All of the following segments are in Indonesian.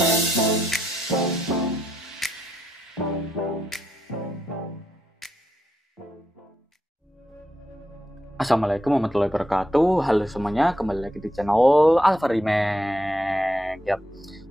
Assalamualaikum warahmatullahi wabarakatuh. Halo semuanya, kembali lagi di channel Alfa Remake. Yap.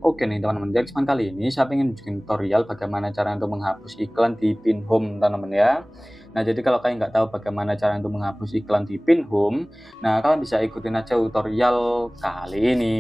Oke nih teman-teman, jadi cuman kali ini saya ingin bikin tutorial bagaimana cara untuk menghapus iklan di pin home teman-teman ya. Nah jadi kalau kalian nggak tahu bagaimana cara untuk menghapus iklan di pin home Nah kalian bisa ikutin aja tutorial kali ini.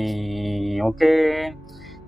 Oke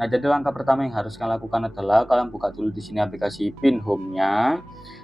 Nah jadi langkah pertama yang harus kalian lakukan adalah kalian buka dulu di sini aplikasi pin home-nya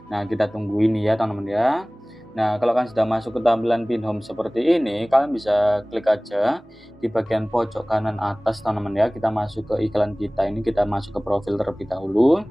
Nah kita tunggu ini ya teman-teman ya Nah, kalau kalian sudah masuk ke tampilan pin home seperti ini, kalian bisa klik aja di bagian pojok kanan atas teman-teman ya. Kita masuk ke iklan kita ini, kita masuk ke profil terlebih dahulu.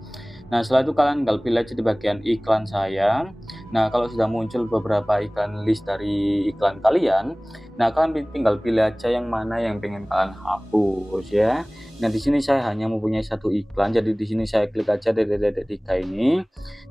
Nah, setelah itu kalian tinggal pilih aja di bagian iklan saya. Nah, kalau sudah muncul beberapa iklan list dari iklan kalian, nah kalian tinggal pilih aja yang mana yang pengen kalian hapus ya. Nah, di sini saya hanya mempunyai satu iklan, jadi di sini saya klik aja dede tiga ini.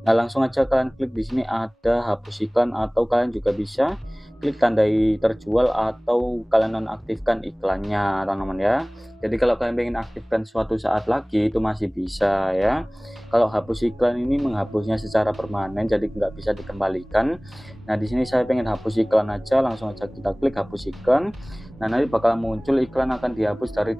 Nah, langsung aja kalian klik di sini ada hapus iklan atau kalian juga bisa klik tandai terjual atau kalian nonaktifkan iklannya teman-teman ya. Jadi kalau kalian ingin aktifkan suatu saat lagi itu masih bisa ya. Kalau hapus iklan ini menghapusnya secara permanen jadi nggak bisa dikembalikan. Nah di sini saya pengen hapus iklan aja langsung aja kita klik hapus iklan. Nah nanti bakal muncul iklan akan dihapus dari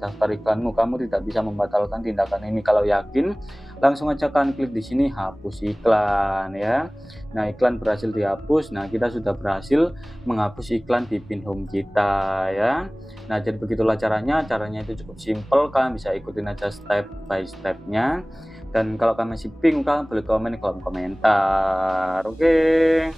daftar iklanmu. Kamu tidak bisa membatalkan tindakan ini. Kalau yakin langsung aja kalian klik di sini hapus iklan ya. Nah iklan berhasil dihapus. Nah kita sudah berhasil menghapus iklan di pin home kita ya. Nah jadi begitulah caranya. Caranya itu cukup simple kalian bisa ikutin aja step by stepnya. Dan kalau kalian masih bingung kalian boleh komen di kolom komentar oke? okay?